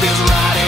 feels right.